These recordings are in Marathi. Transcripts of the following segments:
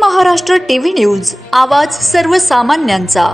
महाराष्ट्र टीव्ही न्यूज आवाज सर्वसामान्यांचा.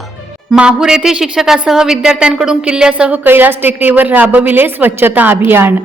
माहूर येथे शिक्षकासह विद्यार्थ्यांकडून किल्ल्यासह कैलास टेकडीवर राबविले स्वच्छता अभियान.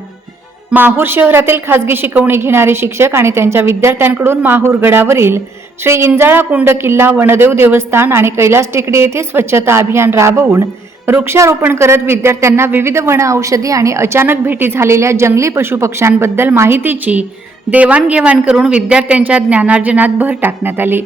माहूर शहरातील खासगी शिकवणी घेणारे शिक्षक आणि त्यांच्या विद्यार्थ्यांकडून माहूर गडावरील श्री इंजाळा कुंड किल्ला वनदेव देवस्थान आणि कैलास टेकडी येथे स्वच्छता अभियान राबवून वृक्षारोपण करत विद्यार्थ्यांना विविध वन औषधी आणि अचानक भेटी झालेल्या जंगली पशुपक्ष्यांबद्दल माहितीची देवाणघेवाण करून विद्यार्थ्यांच्या ज्ञानार्जनात भर टाकण्यात आली.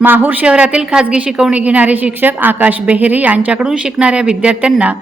माहूर शहरातील खासगी शिकवणी घेणारे शिक्षक आकाश बेहेरे यांच्याकडून शिकणाऱ्या विद्यार्थ्यांना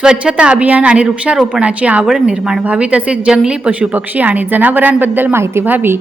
स्वच्छता अभियान आणि वृक्षारोपणाची आवड निर्माण व्हावी तसेच जंगली पशुपक्षी आणि जनावरांबद्दल माहिती व्हावी.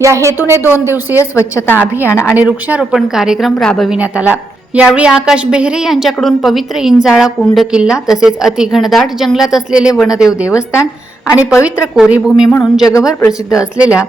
या हेतूने दोन दिवसीय स्वच्छता अभियान आणि वृक्षारोपण कार्यक्रम राबविण्यात आला. यावेळी आकाश बेहरे यांच्याकडून पवित्र इंजाळा कुंड किल्ला तसेच अति घनदाट जंगलात असलेले वनदेव देवस्थान आणि पवित्र कोरीभूमी म्हणून जगभर प्रसिद्ध असलेल्या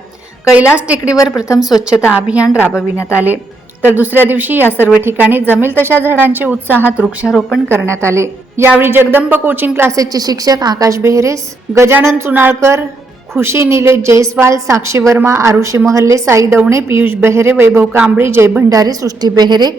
कैलास टेकडीवर प्रथम स्वच्छता अभियान राबविण्यात आले. तर दुसऱ्या दिवशी या सर्व ठिकाणी जमेल तशा झाडांचे उत्साहात वृक्षारोपण करण्यात आले. यावेळी जगदंब कोचिंग क्लासेसचे शिक्षक आकाश बेहरेस गजानन चुनाळकर खुशी निलेश जयस्वाल साक्षी वर्मा आरुषी महल्ले साई दवणे पियुष बेहरे वैभव कांबळी जय भंडारी सृष्टी बेहरे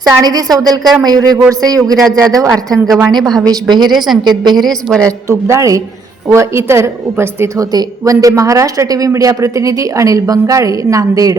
सानिधी सौदलकर मयुरी गोडसे योगीराज जाधव अर्थन गव्हाणे भावेश बेहरे संकेत बेहरे स्वराज तुपदाळे व इतर उपस्थित होते. वंदे महाराष्ट्र टीव्ही मीडिया प्रतिनिधी अनिल बंगाळे नांदेड.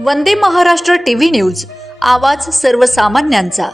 वंदे महाराष्ट्र टीव्ही न्यूज आवाज सर्वसामान्यांचा.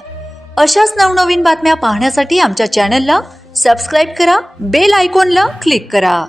अशाच नवनवीन बातम्या पाहण्यासाठी आमच्या चॅनलला सबस्क्राईब करा बेल आयकॉनला क्लिक करा.